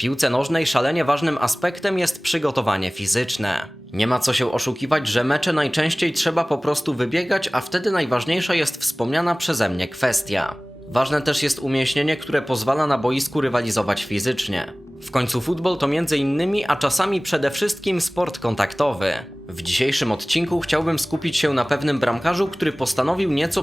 piłce nożnej szalenie ważnym aspektem jest przygotowanie fizyczne. Nie ma co się oszukiwać, że mecze najczęściej trzeba po prostu wybiegać, a wtedy najważniejsza jest wspomniana przeze mnie kwestia. Ważne też jest umięśnienie, które pozwala na boisku rywalizować fizycznie. W końcu futbol to między innymi, a czasami przede wszystkim sport kontaktowy. W dzisiejszym odcinku chciałbym skupić się na pewnym bramkarzu, który postanowił nieco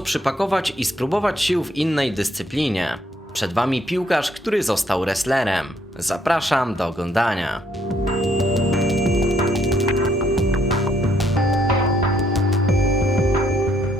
przypakować i spróbować sił w innej dyscyplinie. Przed wami piłkarz, który został wrestlerem. Zapraszam do oglądania.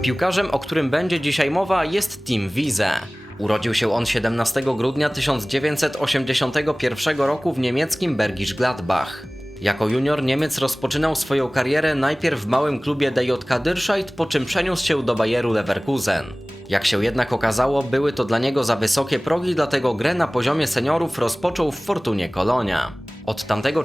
Piłkarzem, o którym będzie dzisiaj mowa, jest Tim Wiese. Urodził się on 17 grudnia 1981 roku w niemieckim Bergisch Gladbach. Jako junior Niemiec rozpoczynał swoją karierę najpierw w małym klubie DJK Dyrscheid, po czym przeniósł się do Bayeru Leverkusen. Jak się jednak okazało, były to dla niego za wysokie progi, dlatego grę na poziomie seniorów rozpoczął w Fortunie Kolonia. Od tamtego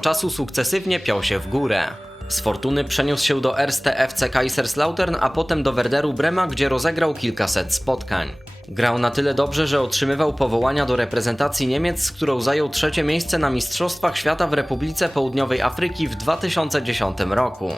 czasu sukcesywnie piął się w górę. Z Fortuny przeniósł się do Erste FC Kaiserslautern, a potem do Werderu Brema, gdzie rozegrał kilkaset spotkań. Grał na tyle dobrze, że otrzymywał powołania do reprezentacji Niemiec, z którą zajął trzecie miejsce na Mistrzostwach Świata w Republice Południowej Afryki w 2010 roku.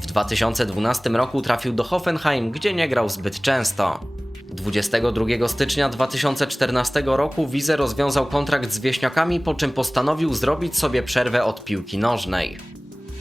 W 2012 roku trafił do Hoffenheim, gdzie nie grał zbyt często. 22 stycznia 2014 roku Wize rozwiązał kontrakt z wieśniakami, po czym postanowił zrobić sobie przerwę od piłki nożnej.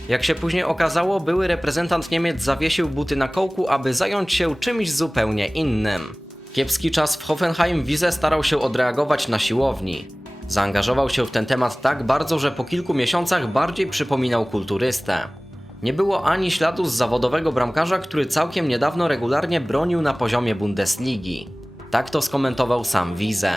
Jak się później okazało, były reprezentant Niemiec zawiesił buty na kołku, aby zająć się czymś zupełnie innym. Kiepski czas w Hoffenheim Wize starał się odreagować na siłowni. Zaangażował się w ten temat tak bardzo, że po kilku miesiącach bardziej przypominał kulturystę. Nie było ani śladu z zawodowego bramkarza, który całkiem niedawno regularnie bronił na poziomie Bundesligi. Tak to skomentował sam Wize.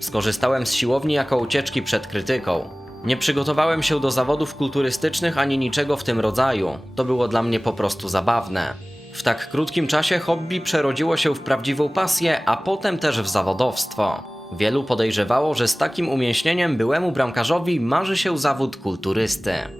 Skorzystałem z siłowni jako ucieczki przed krytyką. Nie przygotowałem się do zawodów kulturystycznych ani niczego w tym rodzaju. To było dla mnie po prostu zabawne. W tak krótkim czasie hobby przerodziło się w prawdziwą pasję, a potem też w zawodowstwo. Wielu podejrzewało, że z takim umięśnieniem byłemu bramkarzowi marzy się zawód kulturysty.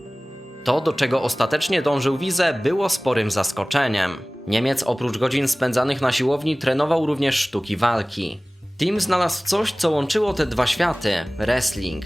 To, do czego ostatecznie dążył Wize, było sporym zaskoczeniem. Niemiec oprócz godzin spędzanych na siłowni trenował również sztuki walki. Tim znalazł coś, co łączyło te dwa światy wrestling.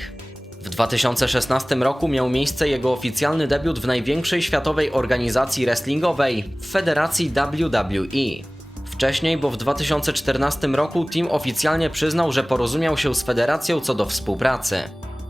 W 2016 roku miał miejsce jego oficjalny debiut w największej światowej organizacji wrestlingowej Federacji WWE. Wcześniej, bo w 2014 roku Tim oficjalnie przyznał, że porozumiał się z federacją co do współpracy.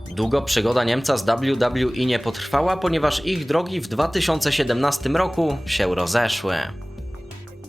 Długo przygoda Niemca z WWE nie potrwała, ponieważ ich drogi w 2017 roku się rozeszły.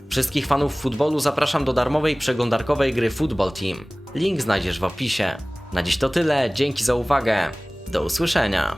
Wszystkich fanów futbolu zapraszam do darmowej przeglądarkowej gry Football Team. Link znajdziesz w opisie. Na dziś to tyle, dzięki za uwagę. Do usłyszenia.